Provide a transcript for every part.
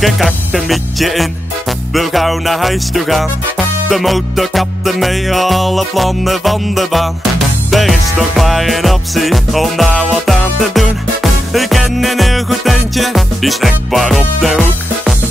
Gekakt een beetje in, wil gauw naar huis toe gaan. De motor kapte mee, alle plannen van de baan. Er is nog maar één optie om daar die snackbar op de hoek.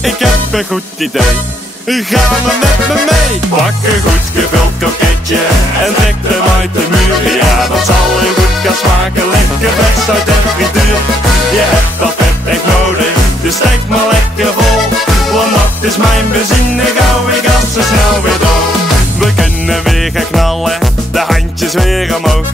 Ik heb een goed idee, ga maar met me mee. Pak een goed gevuld koketje en trek hem uit de muur. Ja, dat zal heel goed gaan smaken, lekker vers uit de frituur. Je hebt dat echt nodig, dus trek maar lekker vol. Want dat is mijn benzine, gauw ik gas zo snel weer door. We kunnen weer gaan knallen, de handjes weer omhoog.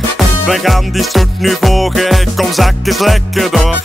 We gaan die stoet nu volgen, kom zak lekker door.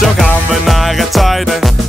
Zo gaan we naar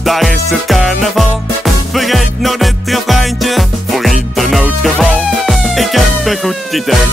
daar is het carnaval. Vergeet nou dit refreintje, voor ieder noodgeval. Ik heb een goed idee,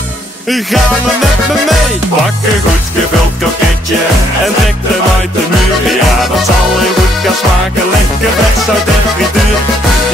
ga maar met me mee. Pak een goed gevuld koketje en trek hem uit de muur. Ja, dat zal heel goed gaan smaken, lekker vers uit de frituur.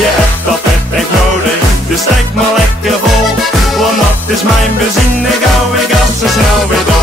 Je hebt dat vet echt nodig, dus trek maar lekker vol. Want dat is mijn benzine, gauw ik gas zo snel weer door.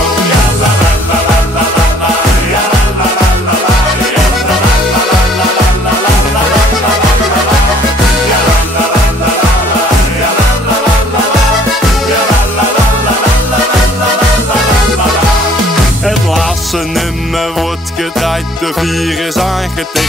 Gedraaid, de vier is aangetikt.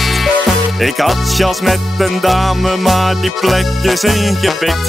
Ik had jas met een dame, maar die plek is ingepikt.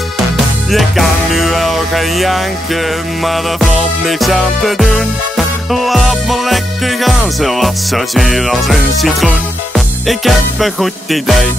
Je kan nu wel gaan janken, maar er valt niks aan te doen. Laat me lekker gaan, ze was zo zuur als een citroen. Ik heb een goed idee,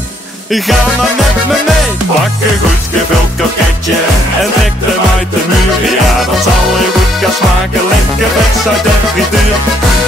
ga maar met me mee. Pak een goed gevuld koketje en trek hem uit de muur. Ja, dat zal heel goed gaan smaken, lekker vers uit de frituur.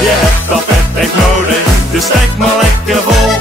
Je hebt dat echt nodig, dus strijk maar lekker vol.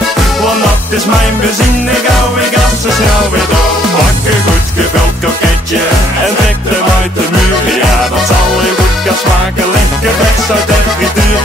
Want dat is mijn bezin, ik hou ik af zo snel weer door. Pak een goed gevuld koketje en trek hem uit de muur. Ja, dat zal je goed gaan smaken, lekker vers uit en frituur.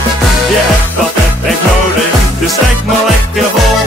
Je hebt dat vet echt nodig, dus strijk maar lekker vol.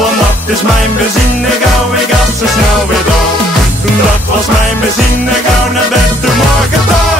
Want dat is mijn bezin, ik hou ik af zo snel weer door. Dat was mijn bezin, ik naar bed, de morgen door.